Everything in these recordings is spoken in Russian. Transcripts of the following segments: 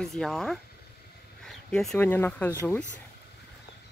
друзья! Я сегодня нахожусь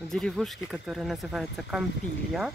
в деревушке, которая называется Кампилья.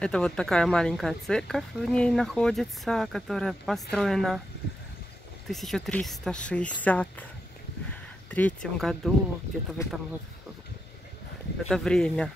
Это вот такая маленькая церковь в ней находится, которая построена в 1363 году, где-то в этом вот в это время.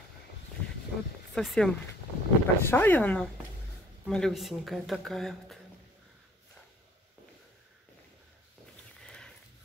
Вот совсем небольшая она, малюсенькая такая вот.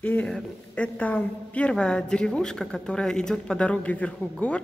И это первая деревушка, которая идет по дороге вверху гор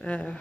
э.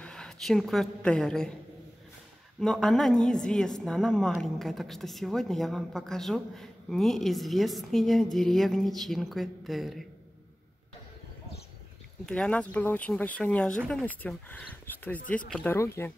Но она неизвестна, она маленькая. Так что сегодня я вам покажу неизвестные деревни Чинкуэртеры. Для нас было очень большой неожиданностью, что здесь по дороге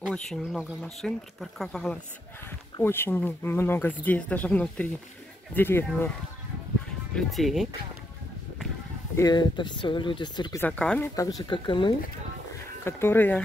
очень много машин припарковалось. Очень много здесь, даже внутри деревни людей. И это все люди с рюкзаками, так же, как и мы, которые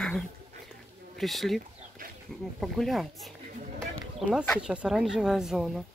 пришли погулять. У нас сейчас оранжевая зона.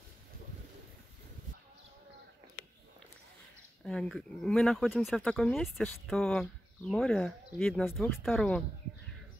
Э, мы находимся в таком месте, что море видно с двух сторон.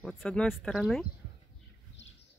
Вот с одной стороны,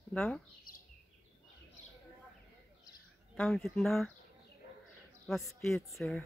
да, там видна Лас-Специя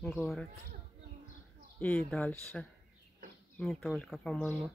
город. И дальше. Не только, по-моему.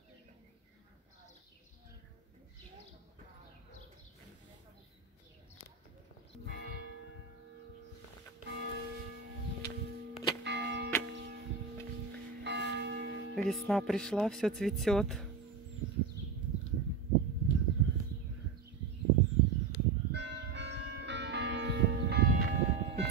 Весна пришла, все цветет.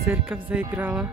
Церковь заиграла.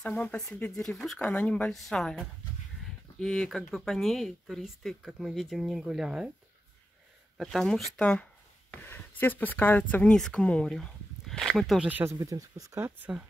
Сама по себе деревушка, она небольшая. И как бы по ней туристы, как мы видим, не гуляют. Потому что все спускаются вниз к морю. Мы тоже сейчас будем спускаться.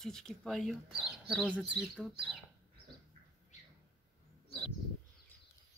Птички поют, розы цветут.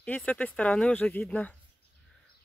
И с этой стороны уже видно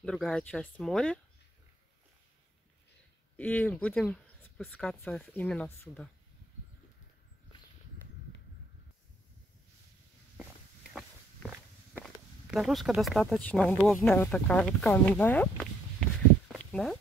другая часть моря. И будем спускаться именно сюда. Дорожка достаточно удобная, вот такая вот каменная. Да?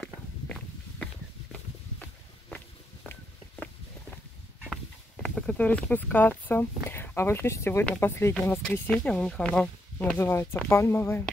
Которые спускаться. А вот видишь, сегодня последнее воскресенье, у них оно называется пальмовое.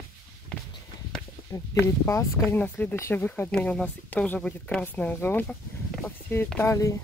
Перед Пасхой на следующие выходные у нас тоже будет красная зона по всей Италии.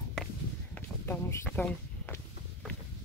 Потому что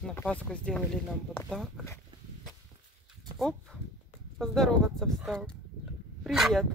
на Пасху сделали нам вот так. Оп, поздороваться встал. Привет.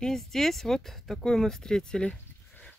И здесь вот такую мы встретили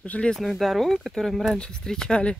железную дорогу, которую мы раньше встречали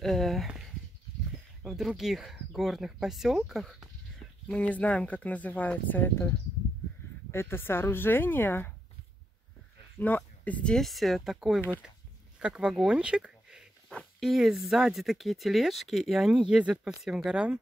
э, в других горных поселках. Мы не знаем, как называется это, это сооружение. Но здесь э, такой вот, как вагончик. И сзади такие тележки, и они ездят по всем горам.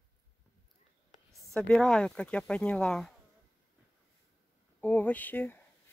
Собирают, как я поняла, овощи,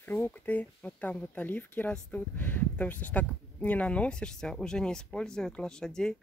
фрукты. Вот там вот оливки растут. Потому что ж так не наносишься, уже не используют лошадей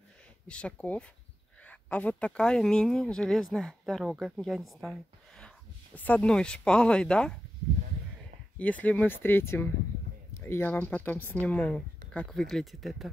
и шаков. А вот такая мини-железная дорога, я не знаю, с одной шпалой, да? Если мы встретим, я вам потом сниму, как выглядит это.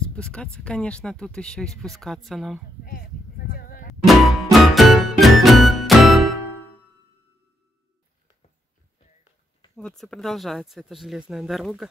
Спускаться, конечно, тут еще и спускаться нам. Вот все продолжается эта железная дорога.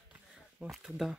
Вот туда.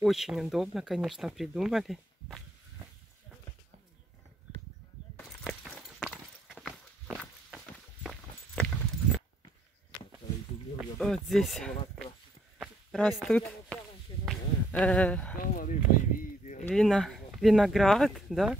Очень удобно, конечно, придумали. Вот здесь растут э, вина, виноград, да.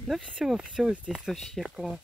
Да все, все здесь вообще класс.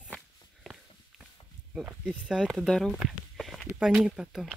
И вся эта дорога. И по ней потом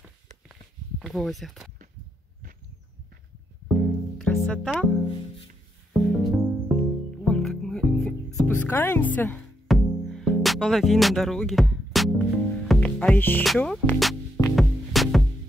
возят. Красота. Вон как мы спускаемся. Половина дороги. А еще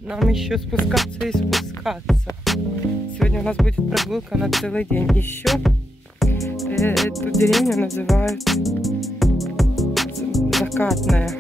нам еще спускаться и спускаться. Сегодня у нас будет прогулка на целый день. Еще э, эту деревню называют закатная.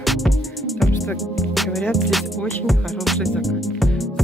Потому что, говорят, здесь очень хороший закат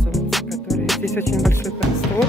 солнца, который здесь очень большой простор.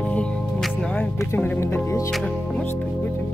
И не знаю, будем ли мы до вечера. Может и будем.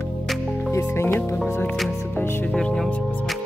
Если нет, то обязательно сюда еще вернемся посмотреть.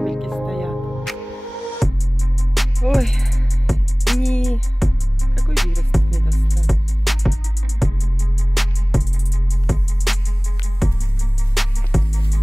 Грабельки стоят. Ой, ни какой вирус тут не достанет.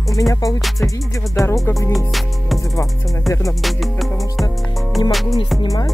У меня получится видео «Дорога вниз» называться, наверное, будет, потому что не могу не снимать.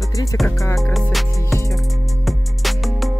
Смотрите, какая красотища.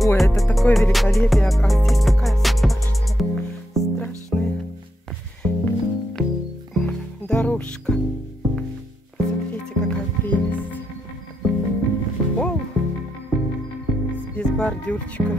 Ой, это такое великолепие. А здесь дорожка. Смотрите, какая прелесть. О, без бордюрчиков.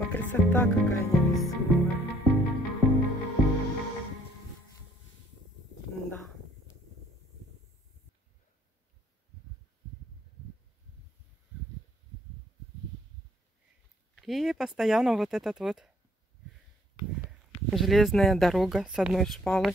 А красота какая невесомая. Да. И постоянно вот этот вот железная дорога с одной шпалой.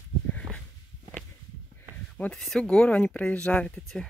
Вот всю гору они проезжают, эти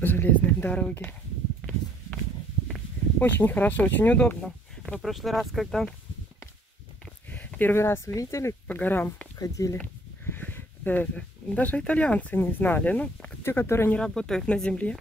железные дороги. Очень хорошо, очень удобно. Мы в прошлый раз, когда первый раз увидели, по горам ходили, э, даже итальянцы не знали. Ну, те, которые не работают на земле,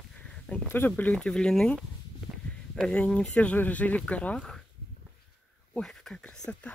они тоже были удивлены. Э, не все же жили в горах. Ой, какая красота!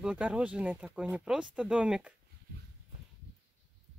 Облагороженный такой, не просто домик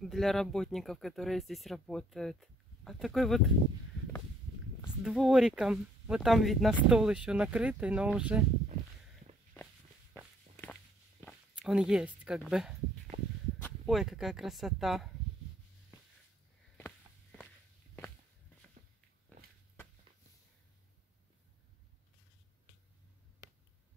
для работников, которые здесь работают, а такой вот с двориком. Вот там видно стол еще накрытый, но уже он есть как бы. Ой, какая красота.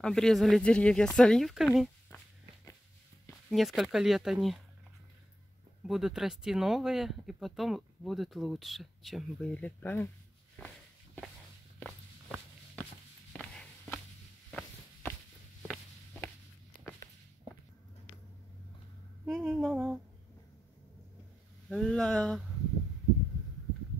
Обрезали деревья с оливками. Несколько лет они будут расти новые, и потом будут лучше, чем были, правильно? La.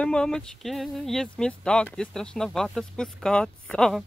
Ой, мамочки, есть места, где страшновато спускаться.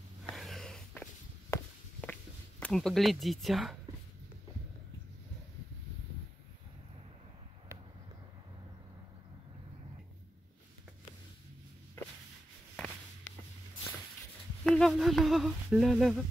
Поглядите. Ла-ла-ла, ла-ла.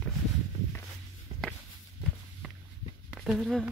Та-ра.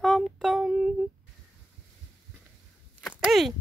Там-там. Эй!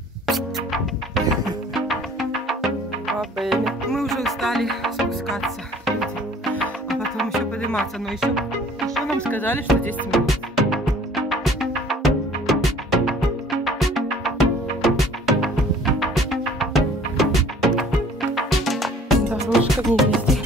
в. Мы уже стали спускаться, а потом еще подниматься. Ну Но еще, еще нам сказали, что 10 минут. Дорожка не везде.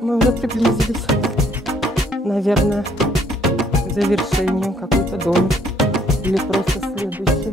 Мы уже приблизились, наверное, к завершению какой-то домик. Или просто следующий.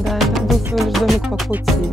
Да, это был всего лишь домик по пути.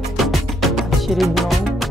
Очередной.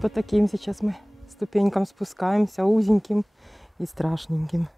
По таким сейчас мы ступенькам спускаемся, узеньким и страшненьким.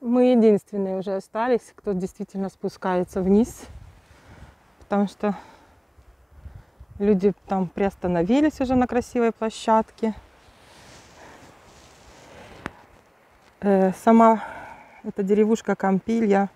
Мы единственные уже остались, кто действительно спускается вниз, потому что люди там приостановились уже на красивой площадке. Э, Сама эта деревушка Кампилья,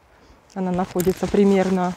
она находится примерно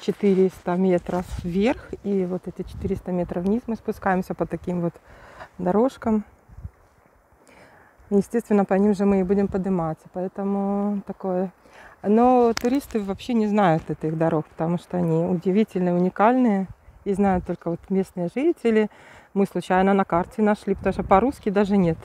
400 метров вверх, и вот эти 400 метров вниз мы спускаемся по таким вот дорожкам. Естественно, по ним же мы и будем подниматься, поэтому такое. Но туристы вообще не знают этих дорог, потому что они удивительные, уникальные, и знают только вот местные жители. Мы случайно на карте нашли, потому что по-русски даже нет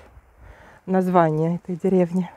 названия этой деревни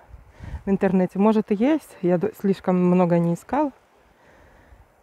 в интернете. Может и есть, я слишком много не искала.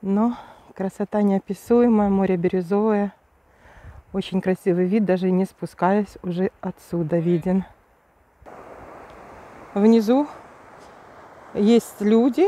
Но красота неописуемая, море бирюзовое. Очень красивый вид, даже не спускаясь, уже отсюда виден. Внизу есть люди,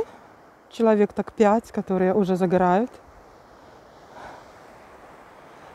человек так пять, которые уже загорают.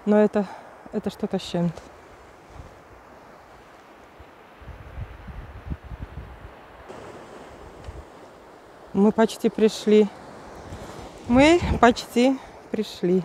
Но это, это что-то с чем-то. Мы почти пришли. Мы почти пришли.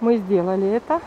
Мы сделали это.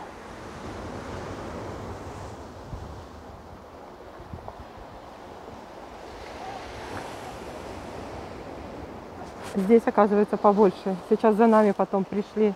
Здесь, оказывается, побольше. Сейчас за нами потом пришли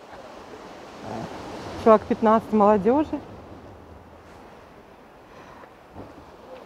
человек 15 молодежи.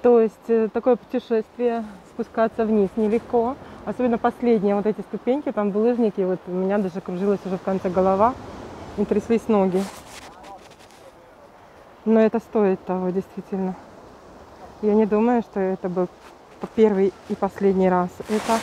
То есть э, такое путешествие спускаться вниз нелегко. Особенно последние вот эти ступеньки, там булыжники. Вот у меня даже кружилась уже в конце голова и тряслись ноги. Но это стоит того, действительно. Я не думаю, что это был первый и последний раз. Это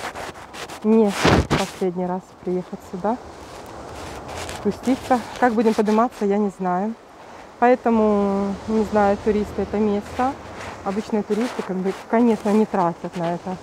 не последний раз приехать сюда, спуститься. Как будем подниматься, я не знаю. Поэтому не знаю туристы это место. Обычные туристы, как бы, конечно, не тратят на это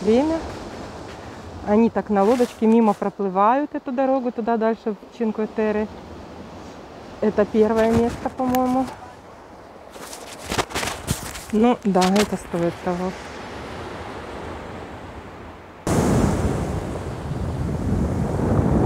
время. Они так на лодочке мимо проплывают эту дорогу туда дальше, в Чинкуэтере. Это первое место, по-моему. Ну да, это стоит того.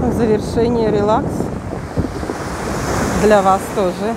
В завершение релакс. Для вас тоже.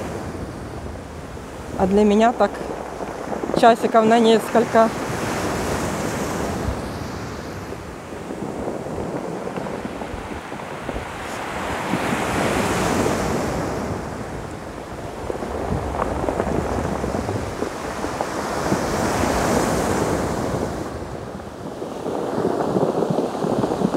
А для меня так часиков на несколько.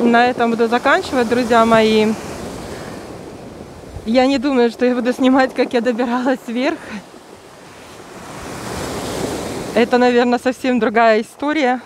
На этом буду заканчивать, друзья мои. Я не думаю, что я буду снимать, как я добиралась вверх. Это, наверное, совсем другая история.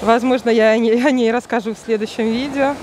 Возможно, я о ней, о расскажу в следующем видео.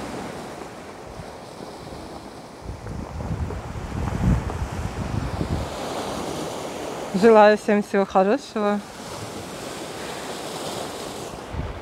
Желаю всем всего хорошего,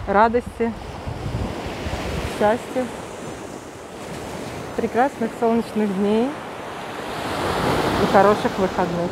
радости, счастья, прекрасных солнечных дней и хороших выходных.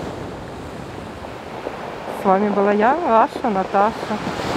С вами была я, ваша Наташа.